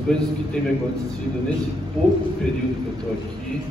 coisas que têm me acontecido nesse pouco período que eu estou aqui,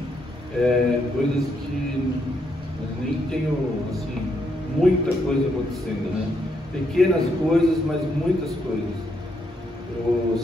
é, coisas que nem tenho, assim, muita coisa acontecendo, né? Pequenas coisas, mas muitas coisas. Eu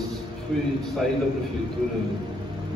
fui sair da prefeitura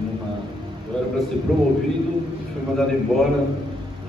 numa. Eu era para ser promovido e fui mandado embora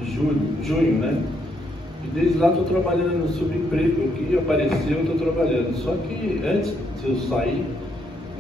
em julho, junho, né? E desde lá estou trabalhando no subemprego, o que apareceu estou trabalhando. Só que antes de eu sair,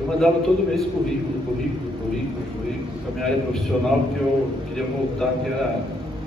eu mandava todo mês currículo, currículo, currículo, currículo, para a minha área profissional que eu queria voltar, que era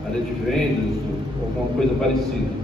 área de vendas, alguma coisa parecida.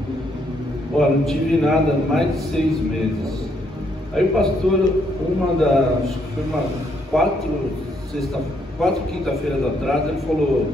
Olha, não tive nada mais de seis meses. Aí o pastor, uma das, acho que foi uma quatro, sexta, quatro quinta-feiras atrás, ele falou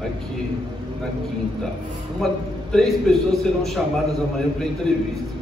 aqui na quinta, uma, três pessoas serão chamadas amanhã para entrevista.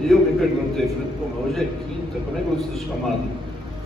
E eu me perguntei, falei, pô, mas hoje é quinta, como é que eu vou ser chamado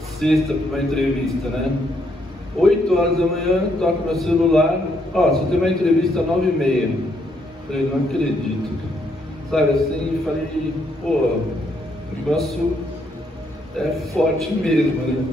sexta para uma entrevista, né? Oito horas da manhã, toco meu celular, ó, você tem uma entrevista às nove e meia. Falei, não acredito. Sabe assim, falei, pô, o negócio é forte mesmo, né?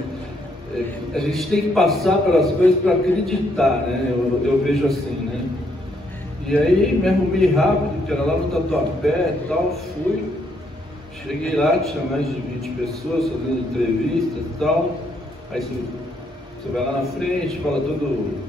É, a gente tem que passar pelas coisas para acreditar, né? Eu, eu, vejo assim, né? E aí me arrumei rápido, que era lá no Tatuapé e tal, fui, cheguei lá, tinha mais de 20 pessoas fazendo entrevistas e tal. Aí você, vai lá na frente, fala todo o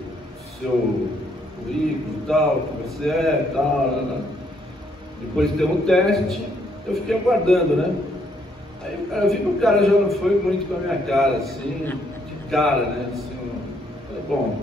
seu currículo e tal, que você é tal. Lá, lá. Depois tem um teste, eu fiquei aguardando, né? Aí eu vi que o cara já não foi muito com a minha cara, assim, de cara, né? Assim, falei, bom.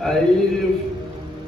Aí eu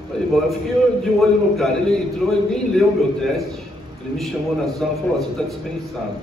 falei, bom, eu fiquei de olho no cara. Ele entrou, ele nem leu o meu teste. Ele me chamou na sala e falou, você está dispensado.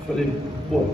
Eu falei, pô,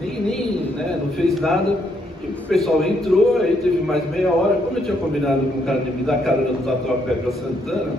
nem, nem, né, não fez nada. E o pessoal entrou, aí teve mais meia hora. Como eu tinha combinado com o cara de me dar carona do Tatuapé para Santana,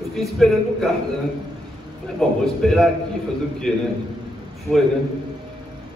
eu fiquei esperando o cara, né? Falei, bom, vou esperar aqui, fazer o quê, né? Foi, né?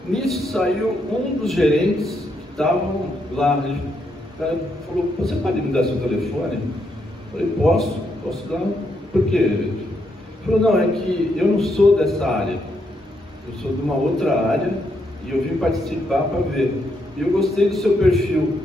Nisso saiu um dos gerentes que estavam lá. Ele, o cara falou, você pode me dar seu telefone? Eu falei, posso, posso dar. Por quê? Ele falou, não, é que eu não sou dessa área. Eu sou de uma outra área e eu vim participar para ver. E eu gostei do seu perfil.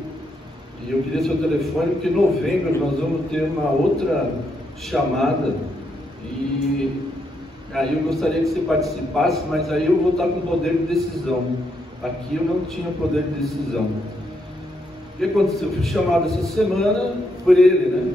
E eu queria seu telefone, porque em novembro nós vamos ter uma outra chamada. E Aí eu gostaria que você participasse, mas aí eu vou estar com poder de decisão. Aqui eu não tinha poder de decisão. O que aconteceu? Eu fui chamado essa semana por ele, né?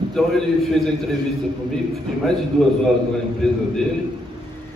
Então ele fez a entrevista comigo, fiquei mais de duas horas na empresa dele,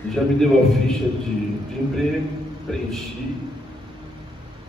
já me deu a ficha de, de emprego, preenchi,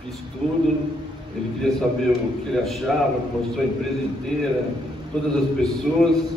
fiz tudo. Ele queria saber o que ele achava, mostrou a empresa inteira, todas as pessoas.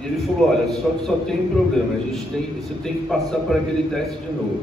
E ele falou, olha, só que só tem um problema, a gente tem, você tem que passar por aquele teste de novo.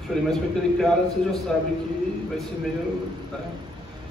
Eu falei, mas para aquele cara você já sabe que vai ser meio. Né?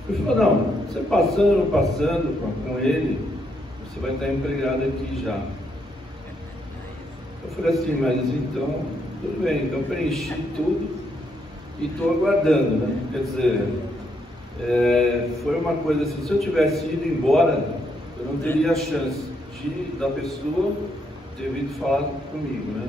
Ele falou, não, você passando, passando com, com ele, você vai estar empregado aqui já. Eu falei assim, mas então, tudo bem, então preenchi tudo e estou aguardando, né? Quer dizer, é, foi uma coisa assim, se eu tivesse ido embora, eu não teria chance de, da pessoa ter vindo falar comigo, né?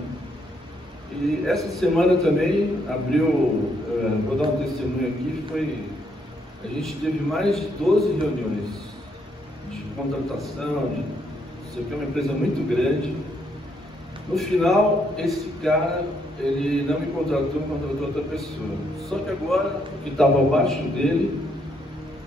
E essa semana também abriu, uh, vou dar um testemunho aqui, foi, a gente teve mais de 12 reuniões de contratação, de, aqui é uma empresa muito grande. No final, esse cara, ele não me contratou, contratou outra pessoa. Só que agora, o que estava abaixo dele,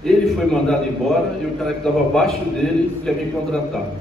ele foi mandado embora e o cara que estava abaixo dele quer me contratar.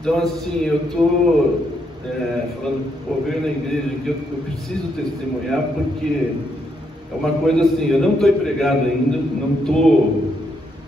Então, assim, eu estou é, falando, ouvindo na igreja que eu, eu, preciso testemunhar porque é uma coisa assim, eu não estou empregado ainda, não estou,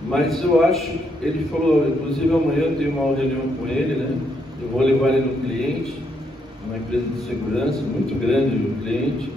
mas eu acho, ele falou, inclusive amanhã eu tenho uma reunião com ele, né? Eu vou levar ele no cliente, uma empresa de segurança, muito grande o cliente.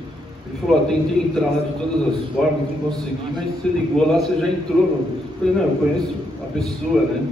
Ele falou, ó, tentei entrar lá de todas as formas, não consegui, mas você ligou lá, você já entrou. Eu falei, não, eu conheço a pessoa, né?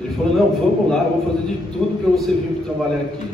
Ele falou, não, vamos lá, vou fazer de tudo para você vir trabalhar aqui.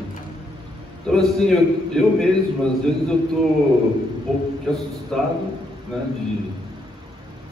Então assim, eu, eu mesmo, às vezes eu estou um pouco assustado, né, de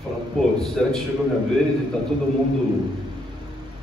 falar, pô, será que chegou a minha vez e está todo mundo...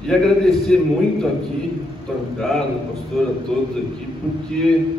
E agradecer muito aqui, Antônio Carlos, a todos aqui, porque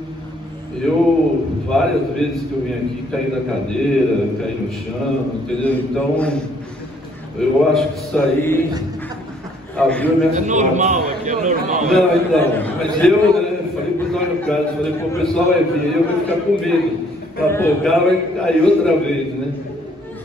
eu, várias vezes que eu vim aqui, caí da cadeira, caí no chão, entendeu? Então, eu acho que isso aí abriu minhas É normal aqui, é normal. Não, então, mas eu, né, falei pro Antônio Carlos, falei, pô, o pessoal vai vir, eu vou ficar com medo. Pra pô, o carro vai cair outra vez, né?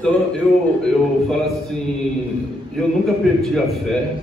Então, eu, eu falo assim, eu nunca perdi a fé,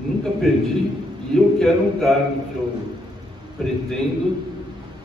nunca perdi, e eu quero um cargo que eu pretendo,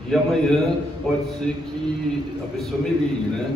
e amanhã pode ser que a pessoa me ligue, né?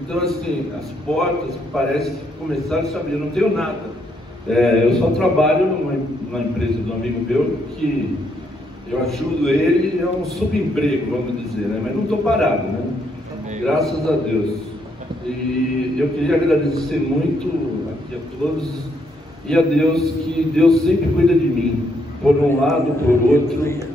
Então, assim, as portas parece que começaram a se abrir, eu não tenho nada. É, eu só trabalho numa, numa empresa do amigo meu que eu ajudo ele, é um subemprego, vamos dizer, né? Mas não estou parado, né? Graças a Deus. E eu queria agradecer muito aqui a todos e a Deus que Deus sempre cuida de mim, por um lado, por outro.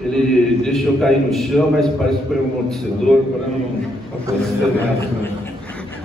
Ele deixa eu cair no chão, mas parece que foi um amortecedor para não acontecer nada.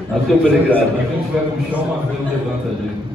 Muito obrigado. A gente vai no chão, uma vez levanta a gente.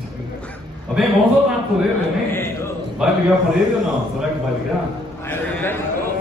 Amém? Vamos orar por ele, amém? Vai ligar para ele ou não? Será que vai ligar?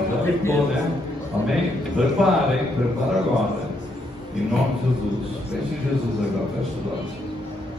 Já ligou, né? Amém? Prepara, hein? Prepara agora. Em nome de Jesus. Feche Jesus agora, feche os olhos.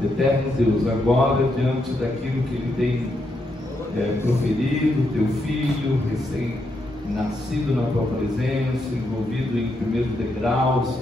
Eterno Deus, agora diante daquilo que ele tem é, proferido, teu filho, recém-nascido na tua presença, envolvido em primeiros degraus,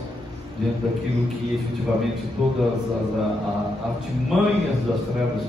diante daquilo que efetivamente todas as artimanhas das trevas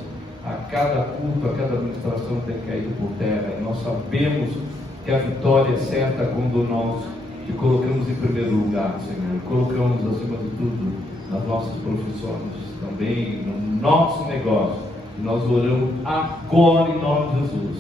a cada culto, a cada administração tem caído por terra. E nós sabemos que a vitória é certa quando nós te colocamos em primeiro lugar, Senhor. Colocamos acima de tudo nas nossas profissões, também no nosso negócio. E nós oramos agora em nome de Jesus.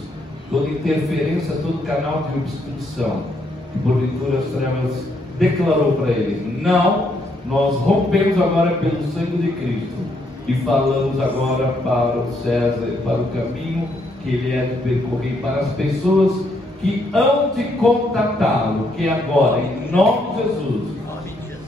Toda interferência, todo canal de obstrução, que porventura as trevas declarou para eles: não, nós rompemos agora pelo sangue de Cristo e falamos agora para o César, para o caminho que ele é de percorrer, para as pessoas que hão de contatá-lo, que agora, em nome de Jesus,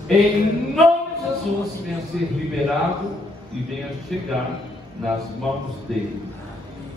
em nome de Jesus, venha ser liberado e venha chegar nas mãos dele,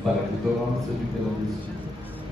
para que o teu nome seja engrandecido.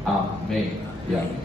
Amém e amém.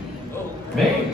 Amém?